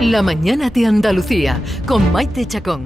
La mañana de Andalucía con Maite Chacón.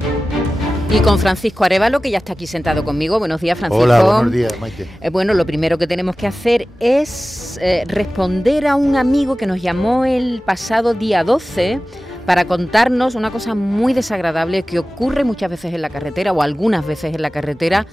Y con Francisco Arevalo, que ya está aquí sentado conmigo. Buenos días, Francisco. Hola, buenos días, Maite. Eh, bueno, lo primero que tenemos que hacer es eh, responder a un amigo que nos llamó el pasado día 12 para contarnos una cosa muy desagradable que ocurre muchas veces en la carretera o algunas veces en la carretera.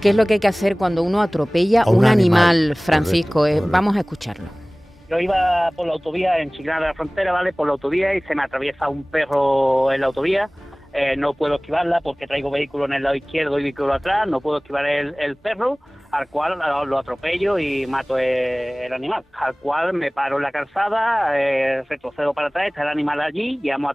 ¿Qué es lo que hay que hacer cuando uno atropella A un, un animal, animal, Francisco? correcto, Eh. Vamos a escucharlo. Yo iba por la autovía en Chiclana de la Frontera, ¿vale? Por la autovía y se me atraviesa un perro en la autovía. Eh, no puedo esquivarla porque traigo vehículo en el lado izquierdo y vehículo atrás. No puedo esquivar el, el perro, al cual lo, lo atropello y mato el, el animal. Al cual me paro en la calzada, eh, retrocedo para atrás, está el animal allí, llamo a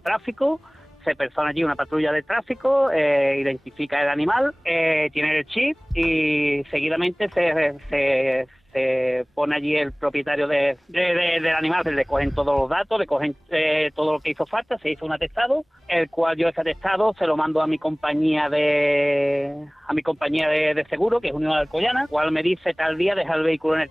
tráfico. Se persona allí una patrulla de tráfico, eh, identifica el animal, eh, tiene el chip y seguidamente se, se, se pone allí el propietario de, de- de- del animal, le cogen todos los datos, le cogen eh, todo lo que hizo falta, se hizo un atestado, el cual yo ese atestado se lo mando a mi compañía de a mi compañía de, de seguro, que es Unión Alcoyana, cual me dice tal día deja el vehículo en el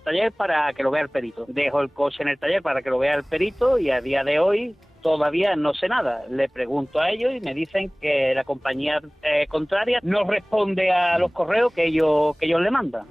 taller para que lo vea el perito. Dejo el coche en el taller para que lo vea el perito y a día de hoy todavía no sé nada. Le pregunto a ellos y me dicen que la compañía eh, contraria no responde a los correos que ellos que ellos le mandan.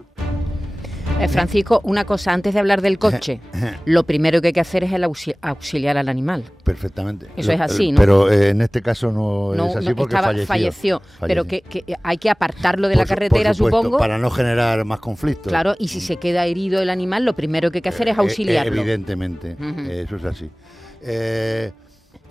Eh, Francisco, una cosa, antes de hablar del coche, lo primero que hay que hacer es el auxi- auxiliar al animal. Perfectamente. Eso es así, ¿no? Pero eh, en este caso no, No, es así no, porque estaba- falleció. Pero Falleció. que, que hay que apartarlo de la su- carretera, supuesto, supongo. Para no generar más conflictos. Claro, y si se queda herido el animal, lo primero que hay que hacer es Eh, auxiliarlo. evidentemente, eso es así.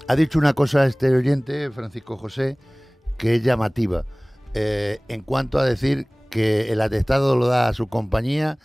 Ha dicho una cosa este oyente, Francisco José, que es llamativa. en cuanto a decir que el atestado lo da a su compañía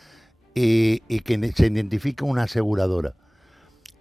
y, que se identifica una aseguradora.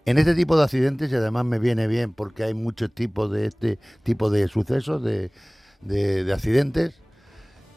En este tipo de accidentes, y además me viene bien porque hay muchos tipos de este tipo de sucesos, de, de- de accidentes,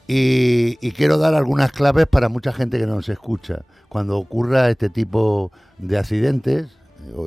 y, quiero dar algunas claves para mucha gente que nos escucha. Cuando ocurra este tipo de accidentes,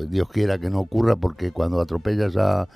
Dios quiera que no ocurra, porque cuando atropellas a,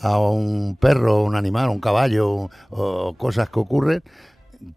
a un perro, un animal, un caballo, cosas que ocurren,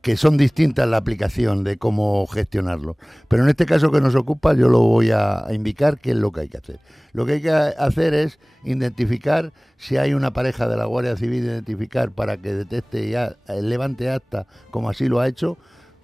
que son distintas la aplicación de cómo gestionarlo. Pero en este caso que nos ocupa, yo lo voy a, indicar qué es lo que hay que hacer. Lo que hay que hacer es identificar si hay una pareja de la Guardia Civil, identificar para que detecte ya, levante acta, como así lo ha hecho,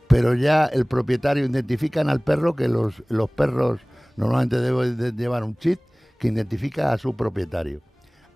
pero ya el propietario identifican al perro, que los, los perros normalmente deben de llevar un chip que identifica a su propietario.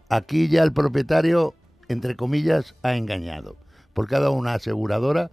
Aquí ya el propietario, entre comillas, ha engañado, porque ha dado una aseguradora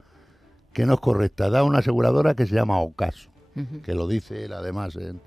que no es correcta, da una aseguradora que se llama Ocaso, que lo dice él además en,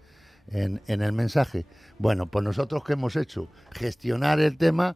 en- en el mensaje. Bueno, pues nosotros qué hemos hecho? Gestionar el tema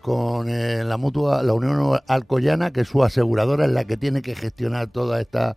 con eh, la mutua, la Unión Alcoyana, que es su aseguradora, es la que tiene que gestionar toda esta.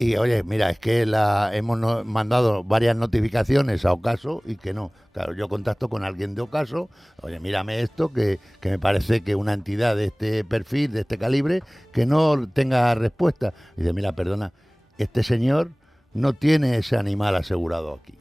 Y oye, mira, es que la hemos mandado varias notificaciones a Ocaso y que no. Claro, yo contacto con alguien de Ocaso, oye, mírame esto, que, que me parece que una entidad de este perfil, de este calibre, que no tenga respuesta. Y dice, mira, perdona, este señor no tiene ese animal asegurado aquí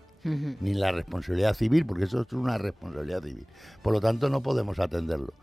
ni la responsabilidad civil, porque eso es una responsabilidad civil. Por lo tanto, no podemos atenderlo.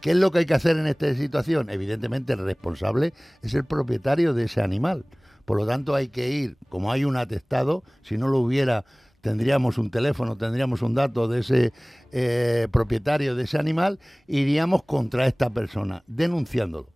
¿Qué es lo que hay que hacer en esta situación? Evidentemente, el responsable es el propietario de ese animal. Por lo tanto, hay que ir, como hay un atestado, si no lo hubiera, tendríamos un teléfono, tendríamos un dato de ese eh, propietario de ese animal, iríamos contra esta persona, denunciándolo.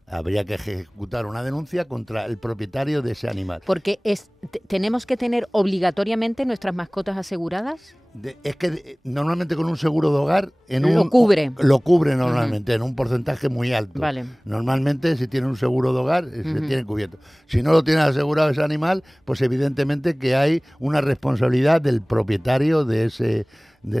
Habría que ejecutar una denuncia contra el propietario de ese animal. Porque es, te- tenemos que tener obligatoriamente nuestras mascotas aseguradas. De- es que de- normalmente con un seguro de hogar en Lo un, cubre. lo cubre normalmente en un porcentaje muy alto. Vale. Normalmente si tiene un seguro de hogar eh, se tiene cubierto. Si no lo tiene asegurado ese animal, pues evidentemente que hay una responsabilidad del propietario de ese de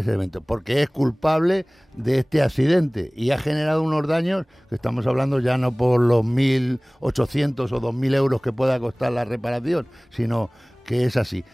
ese evento, porque es culpable de este accidente y ha generado unos daños que estamos hablando ya no por los 1.800 o 2.000 euros que pueda costar la reparación, sino que es así.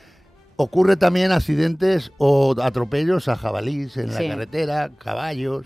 Ocurre también accidentes o atropellos a jabalís en Sí. la carretera, caballos.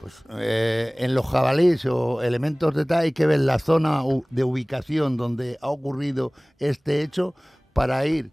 Pues eh, en los jabalíes o elementos de tal hay que ver la zona de ubicación donde ha ocurrido este hecho para ir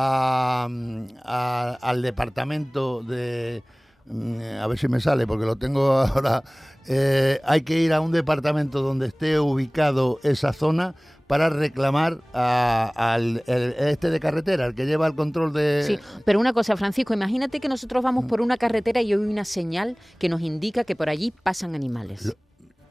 a, mm, a- al departamento de... mm, A ver si me sale, porque lo tengo ahora. eh, hay que ir a un departamento donde esté ubicado esa zona para reclamar a- al este de carretera, el que lleva el control de... Sí, pero una cosa, Francisco, imagínate que nosotros vamos por una carretera y hay una señal que nos indica que por allí pasan animales. Lo-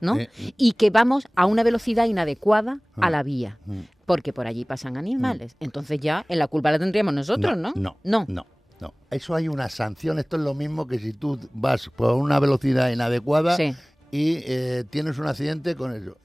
¿No? Eh, Y que vamos a una velocidad inadecuada a Mm. la vía, Mm. porque por allí pasan animales. Entonces ya en la culpa la tendríamos nosotros, ¿no? No, No. no, no. Eso hay una sanción. Esto es lo mismo que si tú vas por una velocidad inadecuada Sí. y eh, tienes un accidente con eso.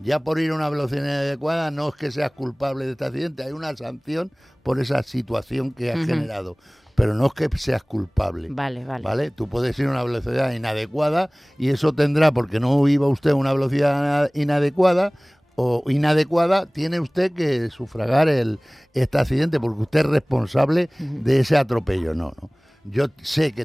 Ya por ir a una velocidad inadecuada no es que seas culpable de este accidente, hay una sanción por esa situación que has generado. Pero no es que seas culpable. Vale, vale. ¿Vale? Tú puedes ir a una velocidad inadecuada y eso tendrá, porque no iba usted a una velocidad inadecuada o inadecuada, tiene usted que sufragar el, este accidente porque usted es responsable de ese atropello. No, no. Yo sé que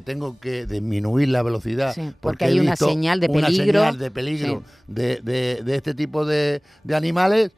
tengo que disminuir la velocidad Sí, porque hay una visto señal de una peligro. señal de peligro de, de- de este tipo de, de animales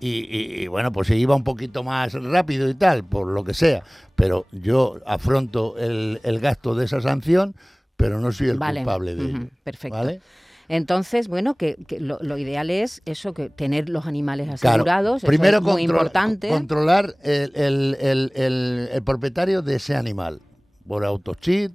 y, y- y, bueno, pues si iba un poquito más rápido y tal, por lo que sea, pero yo afronto el, el gasto de esa sanción, pero no soy el Vale, culpable de ujú, ello. perfecto. ¿vale? Entonces, bueno, que, que lo, lo ideal es eso, que tener los animales asegurados, primero es muy control- importante. controlar el, el- el- el- el propietario de ese animal, por autochit,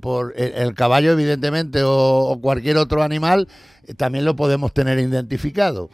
por el, el caballo evidentemente o, o cualquier otro animal, eh, también lo podemos tener identificado.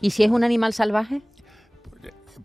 ¿Y si es un animal salvaje?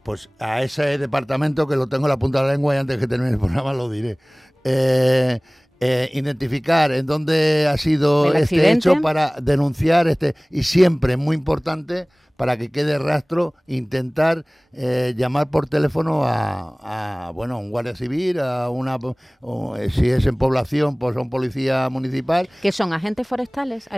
Pues a ese departamento que lo tengo en la punta de la lengua y antes que termine el programa lo diré. Eh, eh, identificar en dónde ha sido ¿El este hecho para denunciar este y siempre muy importante para que quede rastro intentar eh, llamar por teléfono a, a, bueno un guardia civil a una o, eh, si es en población pues a un policía municipal ¿Que son agentes forestales? ¿A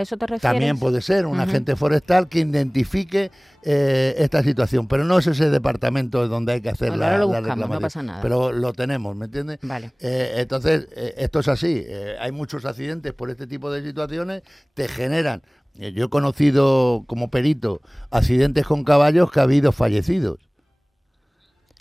eso te refieres? también puede ser un agente forestal que identifique eh, esta situación, pero no es ese departamento donde hay que hacer Bueno, la, buscamos, no reclamación. pasa nada. Pero lo tenemos, ¿me entiendes? Vale. Eh, entonces, esto es así. hay muchos accidentes por este tipo de situaciones, te generan. Eh, yo he conocido como perito accidentes con caballos que ha habido fallecidos.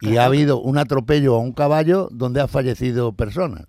Y ha habido un atropello a un caballo donde ha fallecido personas.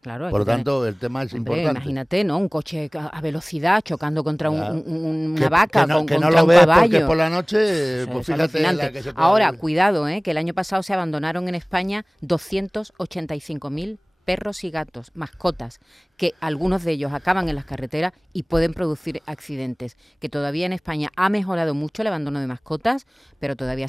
Claro, Por lo tener- tanto, el tema es Hombre, importante. imagínate, ¿no? Un coche a velocidad chocando contra un- Claro. un- un- Que- una vaca, que no, con, que no lo un ves porque caballo. por la noche, pues es fíjate la alucinante. que se puede Ahora, ver. cuidado, ¿eh? que el año pasado se abandonaron en España 285.000 perros y gatos, mascotas, que algunos de ellos acaban en las carreteras y pueden producir accidentes. Que todavía en España ha mejorado mucho el abandono de mascotas, pero todavía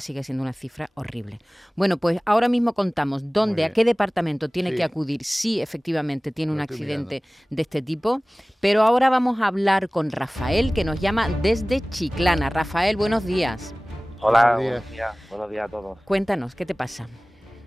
sigue siendo una cifra horrible. Bueno, pues ahora mismo contamos dónde, a qué departamento tiene Sí. que acudir si efectivamente tiene un accidente de este tipo. Pero ahora vamos a hablar con Rafael, que nos llama desde Chiclana. Rafael, buenos días. Hola, Buenos días. buenos días. Buenos días a todos. Cuéntanos, ¿qué te pasa?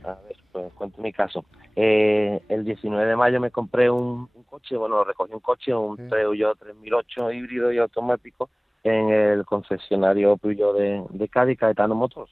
A ver, pues cuento mi caso. Eh, el 19 de mayo me compré un, un coche, bueno, recogí un coche, un Sí. Peugeot 3008 híbrido y automático en el concesionario Peugeot de, de Cádiz, Caetano Motors.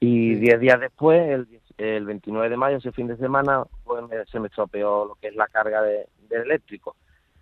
Y Sí. 10 días después, el, 10 el 29 de mayo, ese fin de semana, pues me- se me estropeó lo que es la carga de, del eléctrico.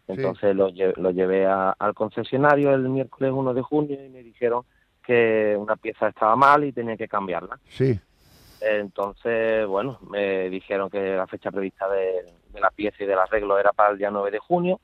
Sí. Entonces lo, lle- lo llevé a- al concesionario el miércoles 1 de junio y me dijeron que una pieza estaba mal y tenía que cambiarla. Sí, Entonces, bueno, me dijeron que la fecha prevista de, de la pieza y del arreglo era para el día 9 de junio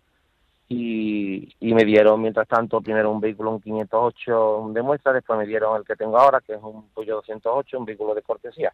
y, y me dieron, mientras tanto, primero un vehículo, un 508 de muestra, después me dieron el que tengo ahora, que es un Peugeot 208, un vehículo de cortesía.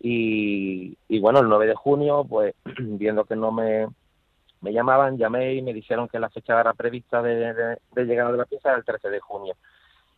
Y, y bueno, el 9 de junio, pues viendo que no me, me llamaban, llamé y me dijeron que la fecha era prevista de, de, de llegada de la pieza era el 13 de junio.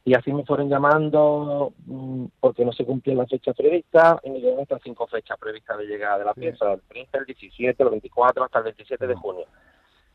Y así me fueron llamando mm, porque no se cumplía la fecha prevista y me dieron estas cinco fechas previstas de llegada de la pieza, el 30, el 17, el 24 hasta el 27 de junio.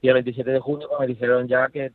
Y el 27 de junio pues, me dijeron ya que,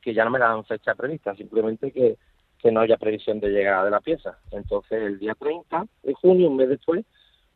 que ya no me daban fecha prevista, simplemente que, que no haya previsión de llegada de la pieza. Entonces el día 30 de junio, un mes después,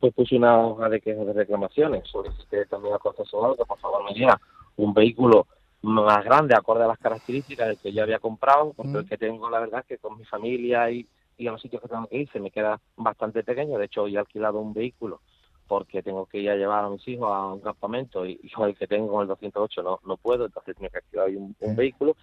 pues puse una hoja de quejas de reclamaciones. Solicité también al concesionario que por favor me diera un vehículo más grande, acorde a las características del que yo había comprado, porque Mm. el que tengo, la verdad, es que con mi familia y, y a los sitios que tengo que ir se me queda bastante pequeño. De hecho, hoy he alquilado un vehículo porque tengo que ir a llevar a mis hijos a un campamento y, y con el que tengo con el 208 no, no puedo, entonces tengo que alquilar un, un Sí. vehículo.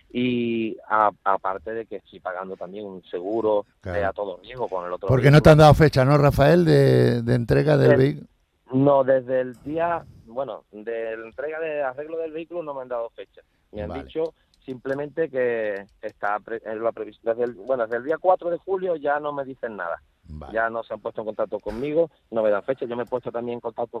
Y aparte de que estoy pagando también un seguro Claro. de a todo riesgo con el otro porque no te han dado fecha, ¿no, Rafael, de, de entrega del Eh, vehículo? No, desde el día, bueno, de la entrega de arreglo del vehículo no me han dado fecha. Me han dicho simplemente que está pre- en la previsión, desde el, bueno, desde el día 4 de julio ya no me dicen nada. Vale. Ya no se han puesto en contacto conmigo, no me dan fecha. Yo me he puesto también en contacto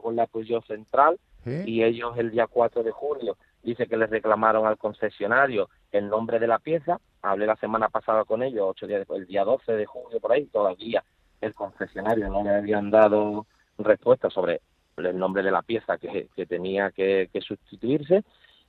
con la Peugeot Central ¿Sí? y ellos el día 4 de julio dice que les reclamaron al concesionario el nombre de la pieza. Hablé la semana pasada con ellos, ocho días después, el día 12 de julio por ahí, todavía el concesionario no me habían dado respuesta sobre el nombre de la pieza que, que tenía que, que sustituirse.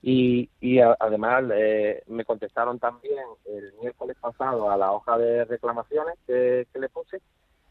Y, y a- además eh, me contestaron también el miércoles pasado a la hoja de reclamaciones que, que le puse,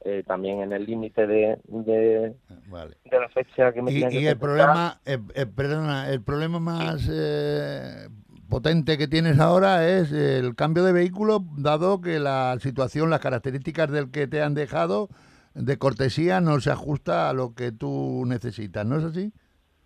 eh, también en el límite de, de, Vale. de la fecha que me Y, tenían que y el problema, eh, eh, perdona, el problema más eh, potente que tienes ahora es el cambio de vehículo, dado que la situación, las características del que te han dejado de cortesía no se ajusta a lo que tú necesitas, ¿no es así?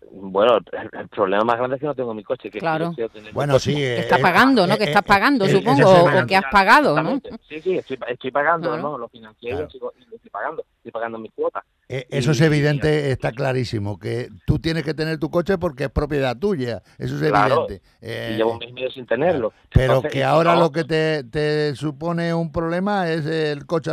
Bueno, el, problema más grande es que no tengo mi coche. Que Claro. tener Bueno, coche. sí. eh, Está eh, pagando, ¿no? eh, Que estás pagando, eh, supongo, o, o que has pagado, ¿no? Sí, sí, estoy, estoy pagando, Claro. ¿no? Lo financié Claro. y sigo- y lo estoy pagando. Estoy pagando mis cuotas. Eh, Eso es Y- evidente, está clarísimo, que tú tienes que tener tu coche porque es propiedad tuya, eso es Claro, evidente. Eh, y llevo un mes y medio sin tenerlo. pero Entonces, que ahora no, lo que te, te supone un problema es el coche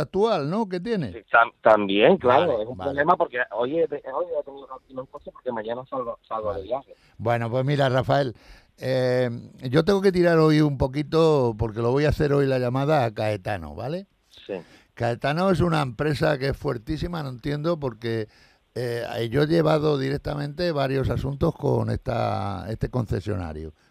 actual, ¿no? Que tienes. también, claro, Vale, es un vale. problema porque hoy hoy he tenido que alquilar un coche porque mañana salgo, salgo Vale. de viaje. Bueno, pues mira, Rafael, eh, yo tengo que tirar hoy un poquito, porque lo voy a hacer hoy la llamada a Caetano, ¿vale? Sí, Caetano es una empresa que es fuertísima, no entiendo, porque eh, yo he llevado directamente varios asuntos con esta este concesionario,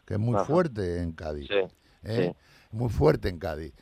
que es muy Ajá. fuerte en Cádiz. sí, ¿eh? muy fuerte en Cádiz.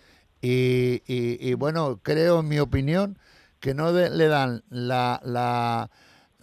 Y, y- y, bueno, creo, en mi opinión, que no de- le dan la, la,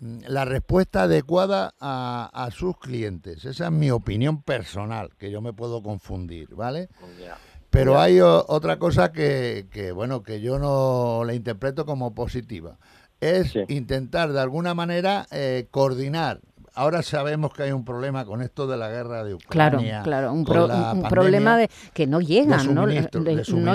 la respuesta adecuada a, a sus clientes. Esa es mi opinión personal, que yo me puedo confundir, ¿vale? ya. Pero Ya. hay o- otra cosa que, que, bueno, que yo no la interpreto como positiva. Es Sí. intentar de alguna manera eh, coordinar. Ahora sabemos que hay un problema con esto de la guerra de Claro, Ucrania. claro, un, con pro- un pandemia problema de que no de llegan, ¿no? De- de no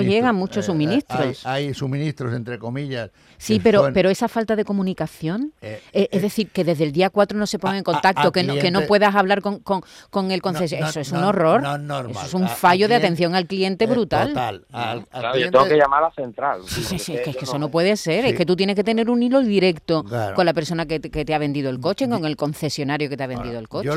llegan muchos Eh, suministros. Hay, hay suministros, entre comillas. sí, pero, son, pero esa falta de comunicación, eh, eh, es eh, decir, que desde el día 4 no se pongan a- en a- contacto, al que, no, que no cliente- puedas hablar con, con, con el concesionario. no, eso es no, un horror. no es normal. Eso es un A- al fallo de cliente- atención al cliente eh, brutal. Total. Al, al Claro, yo cliente- tengo que llamar a la central. Sí, sí, sí, que es yo que eso no- puede ser. Es que tú tienes que tener un hilo directo Claro. con la persona que te, que te ha vendido el coche, con el concesionario que te ha vendido el coche. Yo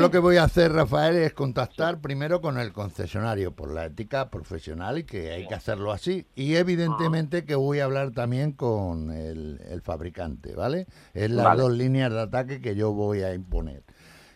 lo que voy a hacer, Rafael, es contactar primero con el concesionario por la ética profesional y que hay que hacerlo así. Y evidentemente que voy a hablar también con el, el fabricante, ¿vale? Es las Vale. dos líneas de ataque que yo voy a imponer.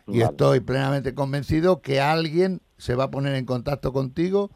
Y Vale. estoy plenamente convencido que alguien se va a poner en contacto contigo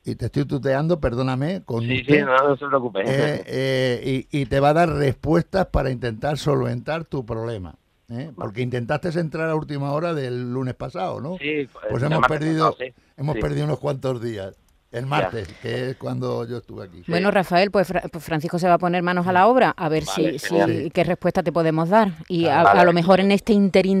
y te estoy tuteando, perdóname, con Sí, usted, sí, no, no se preocupe. eh, eh, y, y te va a dar respuestas para intentar solventar tu problema. ¿Eh? Porque intentaste entrar a última hora del lunes pasado, ¿no? Sí, Pues hemos perdido, pasado, sí. hemos Sí. perdido unos cuantos días. El martes, que es cuando yo estuve aquí. Bueno, Rafael, pues, Fra- pues Francisco se va a poner manos a la obra a ver Vale, si, qué respuesta te podemos dar. Y a, Vale. a lo mejor en este interín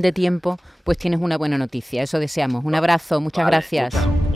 de tiempo, pues tienes una buena noticia. Eso deseamos. Un abrazo, muchas Vale, gracias. muchas-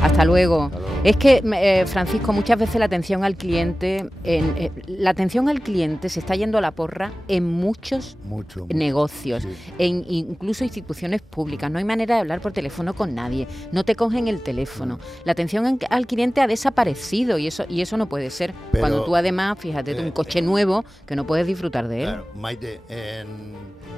Hasta luego. Hasta luego. Es que, eh, Francisco, muchas veces la atención al cliente, en, eh, la atención al cliente se está yendo a la porra en muchos Mucho. mucho. negocios, Sí. en incluso instituciones públicas. No hay manera de hablar por teléfono con nadie. No te cogen el teléfono. La atención en- al cliente ha desaparecido y eso y eso no puede ser. Pero- Cuando tú además, fíjate, eh, un coche nuevo que no puedes disfrutar de él. Claro, Maite, en,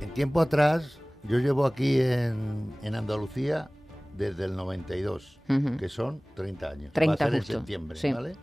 en tiempo atrás, yo llevo aquí en, en Andalucía desde el 92, Ujú. que son 30 años. 30 Va a ser en septiembre, sí. ¿vale?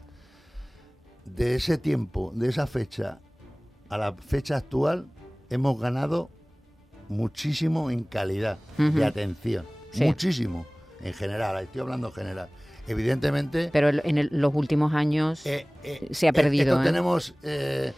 De ese tiempo, de esa fecha a la fecha actual, hemos ganado muchísimo en calidad Ujú. de atención. Sí. Muchísimo, en general, estoy hablando en general. Evidentemente, Pero en el- los últimos años eh, eh, se ha eh, perdido. esto ¿eh? tenemos eh,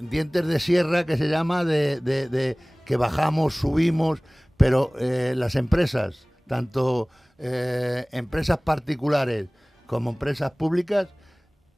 dientes de sierra que se llama de, de- de que bajamos, subimos, pero las empresas, tanto eh, empresas particulares como empresas públicas,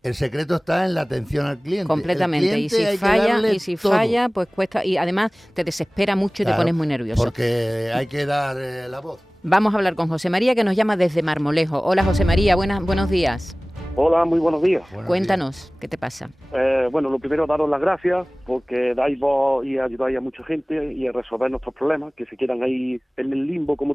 el secreto está en la atención al cliente. Completamente. Y si falla, y si todo, falla, pues cuesta. Y además te desespera mucho y Claro, te pones muy nervioso. Porque hay que dar eh, la voz. Vamos a hablar con José María, que nos llama desde Marmolejo. Hola, José María, buenas, buenos días. Hola, muy buenos días. Buenos Cuéntanos, ¿qué te pasa? Eh, bueno, lo primero, daros las gracias porque dais voz y ayudáis a mucha gente y a resolver nuestros problemas que se quedan ahí en el limbo, como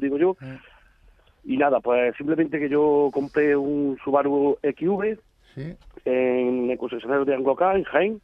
digo yo. Mm. Y nada, pues simplemente que yo compré un Subaru XV Sí. en el concesionario de Angloca, en Jaén.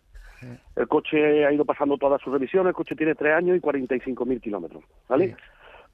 El coche ha ido pasando todas sus revisiones, el coche tiene tres años y 45.000 kilómetros, ¿vale? Sí.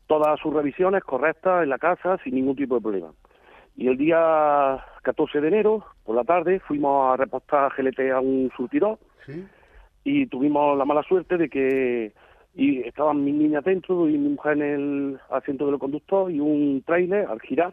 Todas sus revisiones correctas en la casa, sin ningún tipo de problema. Y el día 14 de enero, por la tarde, fuimos a repostar GLT a un surtidor Sí. y tuvimos la mala suerte de que y estaban mis niñas dentro y mi mujer en el asiento del conductor y un trailer al girar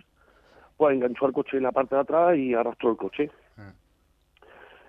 pues enganchó al coche en la parte de atrás y arrastró el coche. Ah.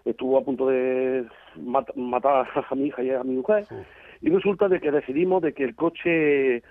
Estuvo a punto de mat- matar a mi hija y a mi mujer y resulta de que decidimos de que el coche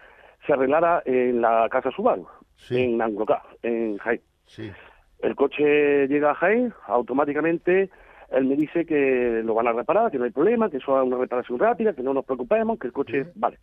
se arreglara en la casa Subaru, en Angloca, en Jaén. Sí. El coche llega a Jaén, automáticamente él me dice que lo van a reparar, que no hay problema, que eso es una reparación rápida, que no nos preocupemos, que el coche, vale.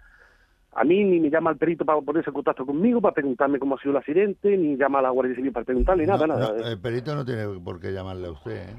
A mí ni me llama el perito para ponerse en contacto conmigo, para preguntarme cómo ha sido el accidente, ni llama a la Guardia Civil para preguntarle, nada, No, nada. no, el perito no tiene por qué llamarle a usted. ¿eh?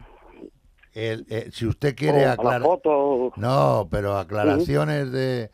El- eh, si usted quiere aclarar. No, pero aclaraciones de... eh,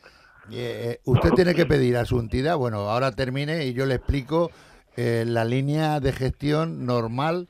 eh, usted tiene que pedir a su entidad, bueno, ahora termine y yo le explico eh, la línea de gestión normal,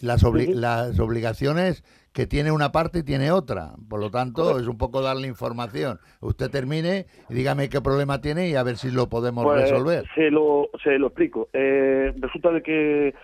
las, obli- las obligaciones que tiene una parte y tiene otra. Por lo tanto, es un poco darle información. Usted termine y dígame qué problema tiene y a ver si lo podemos pues, resolver. se lo, se lo explico. Eh, resulta de que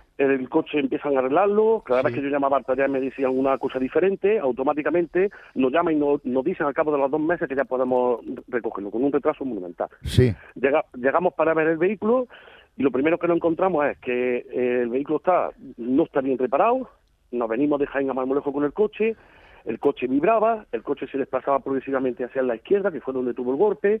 el coche empiezan a arreglarlo, cada Sí. vez que yo llamaba al taller me decían una cosa diferente, automáticamente nos llaman y nos, nos dicen al cabo de los dos meses que ya podemos recogerlo, con un retraso monumental. Sí, Llega- llegamos para ver el vehículo y lo primero que nos encontramos es que eh, el vehículo está no está bien reparado, nos venimos de Jaén a Marmolejo con el coche, el coche vibraba, el coche se desplazaba progresivamente hacia la izquierda, que fue donde tuvo el golpe,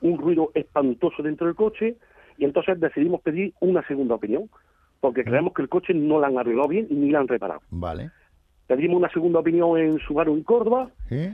un ruido espantoso dentro del coche, y entonces decidimos pedir una segunda opinión, porque creemos que el coche no la han arreglado bien ni la han reparado. vale. Pedimos una segunda opinión en Subaru en Córdoba, ¿Sí?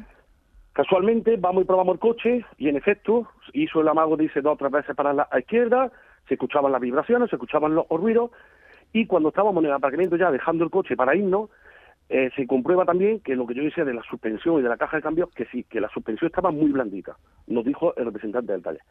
Casualmente vamos y probamos el coche y en efecto hizo el amago, dice dos o tres veces para la izquierda, se escuchaban las vibraciones, se escuchaban los ruidos y cuando estábamos en el aparcamiento ya dejando el coche para irnos, eh, se comprueba también que lo que yo decía de la suspensión y de la caja de cambios, que sí, que la suspensión estaba muy blandita, nos dijo el representante del taller.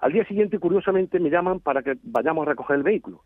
Al día siguiente, curiosamente, me llaman para que vayamos a recoger el vehículo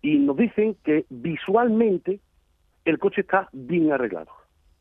y nos dicen que visualmente el coche está bien arreglado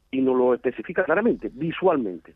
y nos lo especifica claramente, visualmente.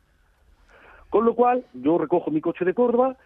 Con lo cual, yo recojo mi coche de Córdoba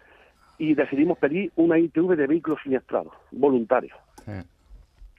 y decidimos pedir una ITV de vehículos siniestrados, voluntarios,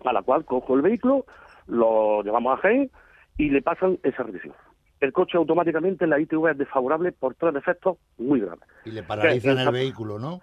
a la cual cojo el vehículo, lo llevamos a Jaén y le pasan esa revisión. El coche automáticamente, la ITV es desfavorable por tres defectos muy graves. Y le paralizan el vehículo, ¿no?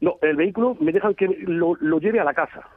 No, el vehículo me dejan que lo, lo lleve a la casa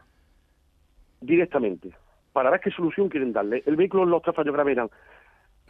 directamente para ver qué solución quieren darle. El vehículo, los tres fallos graves eran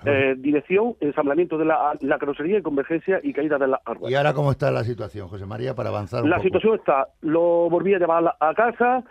eh, dirección, ensamblamiento de la, la carrocería y convergencia y caída de la árbol. ¿Y ahora cómo está la situación, José María, para avanzar un La poco? situación está, lo volví a llevar a, casa,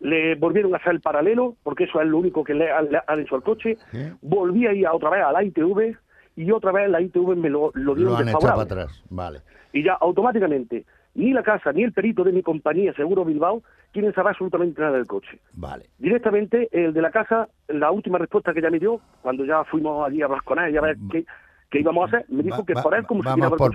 le volvieron a hacer el paralelo, porque eso es lo único que le, han- le han hecho al coche, ¿Sí? volví a ir otra vez a la ITV y otra vez la ITV me lo, lo dieron Lo han echado para atrás, vale. Y ya automáticamente, ni la casa ni el perito de mi compañía Seguro Bilbao quieren saber absolutamente nada del coche. Vale. Directamente, el de la casa, la última respuesta que ya me dio, cuando ya fuimos allí a hablar con él y a ver qué, qué íbamos a hacer, me dijo Va- que va- por él como si vamos por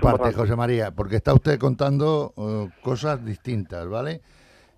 partes. José María, porque está usted contando eh, cosas distintas, ¿vale?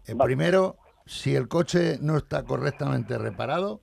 Eh, Vale. Primero, si el coche no está correctamente reparado,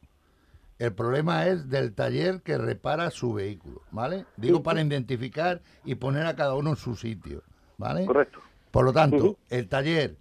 el problema es del taller que repara su vehículo, ¿vale? Digo Sí. para identificar y poner a cada uno en su sitio, ¿vale? Correcto. Por lo tanto, el taller,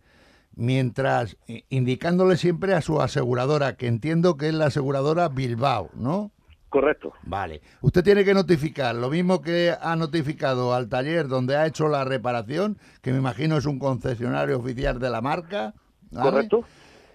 mientras indicándole siempre a su aseguradora, que entiendo que es la aseguradora Bilbao, ¿no? Correcto. Vale. Usted tiene que notificar lo mismo que ha notificado al taller donde ha hecho la reparación, que me imagino es un concesionario oficial de la marca. ¿vale? Correcto.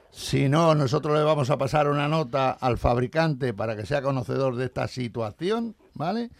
Si no, nosotros le vamos a pasar una nota al fabricante para que sea conocedor de esta situación, ¿vale?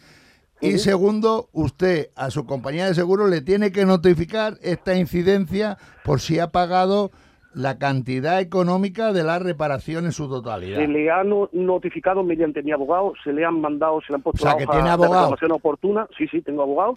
Y segundo, usted a su compañía de seguro le tiene que notificar esta incidencia por si ha pagado la cantidad económica de la reparación en su totalidad. Se le ha no- notificado mediante mi abogado, se le han mandado, se le han puesto O sea, la que hoja de reclamación oportuna. Sí, sí, tengo abogado.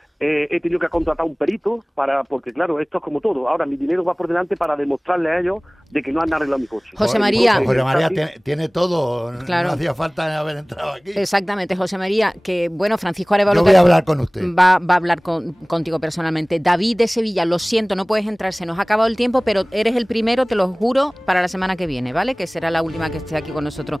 Eh, he tenido que contratar un perito para, porque claro, esto es como todo. Ahora mi dinero va por delante para demostrarle a ellos de que no han arreglado mi coche. José María. José María tiene, tiene todo. Claro. No hacía falta haber entrado aquí. Exactamente, José María, que bueno, Francisco Arevalo Yo voy a hablar con usted. Va, va a hablar con- contigo personalmente. David de Sevilla, lo siento, no puedes entrar, se nos ha acabado el tiempo, pero eres el primero, te lo juro, para la semana que viene, ¿vale? Que será la última que esté aquí con nosotros,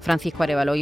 Francisco Arevalo.